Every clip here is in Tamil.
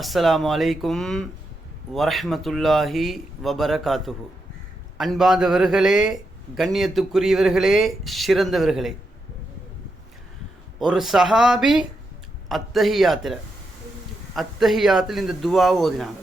அஸ்ஸலாமு அலைக்கும் வரஹ்மத்துல்லாஹி வபரகாத்துஹு. அன்பாந்தவர்களே கண்ணியத்துக்குரியவர்களே சிறந்தவர்களே. ஒரு சஹாபி அத்தஹியாத்தில் அத்தஹியாத்தில் இந்த துவா ஓதினாங்க.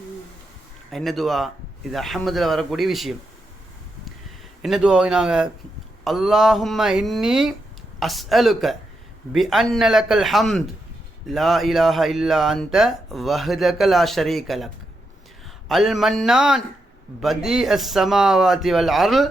என்ன துவா? இது அஹமதில் வரக்கூடிய விஷயம். என்ன துவா ஓதினாங்க? அல்லாஹும்ம இன்னி அஸ்அலுக்க பி அன்னலக்கல் ஹம்த். லா இலாஹ இல்லா அந்த வஹதக லா ஷரீக லக். அல் மன்னான் பதி அஸ் சமாவாதி வல் அருள்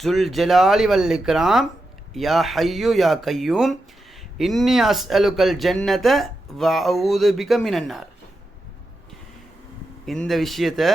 ஜுல் ஜலாலி வல் இக்ராம். யா ஹையு யா கையூம். இன்னி அஸ்அலுக்கல் ஜன்னத வ அஊது பிக மினன்னார் இந்த விஷயத்தை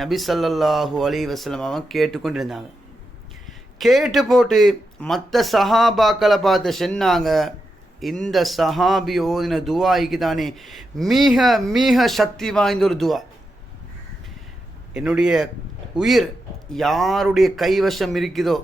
நபி ஸல்லல்லாஹு அலி வஸ்லம் அவன் கேட்டுக்கொண்டிருந்தாங்க கேட்டு போட்டு மற்ற சஹாபாக்களை பார்த்து சொன்னாங்க. இந்த சஹாபி ஓதின துவாய்க்கு தானே மிக மிக சக்தி வாய்ந்த ஒரு துவா. என்னுடைய உயிர் யாருடைய கைவசம் இருக்குதோ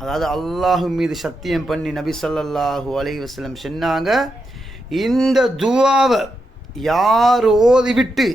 அதாவது அல்லாஹு மீது சத்தியம் பண்ணி நபி ஸல்லல்லாஹு அலைஹி சொன்னாங்க இந்த துவாவை யார் ஓதிவிட்டு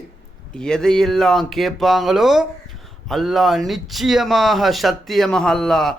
எதையெல்லாம் கேட்பாங்களோ அல்லாஹ் நிச்சயமாக சத்தியமாக அல்லாஹ்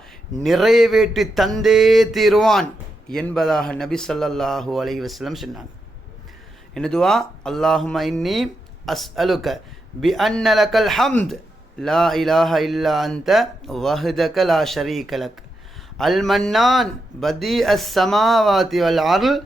நிறைவேற்றி தந்தே தீருவான். என்பதாக நபி ஸல்லல்லாஹு அலைஹி வஸல்லம் சொன்னாங்க. என்னதுவா அல்லாஹும் இன்னி அஸ் அலுக்க பி அன்னலக்கல் ஹம்த் லா இலாஹ இல்லா அந்த வஹ்தக லா ஷரீக அல் மன்னான் பதி அஸ் சமாவாதி வல் அருள்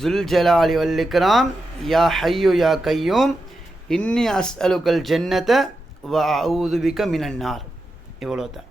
ஜுல் ஜலாலி வல் இக்ராம் யா ஹையு யா கையூம் இன்னி அஸ்அலுக்கல் ஜன்னத வ அஊது மினன்னார் இவ்வளோ தான்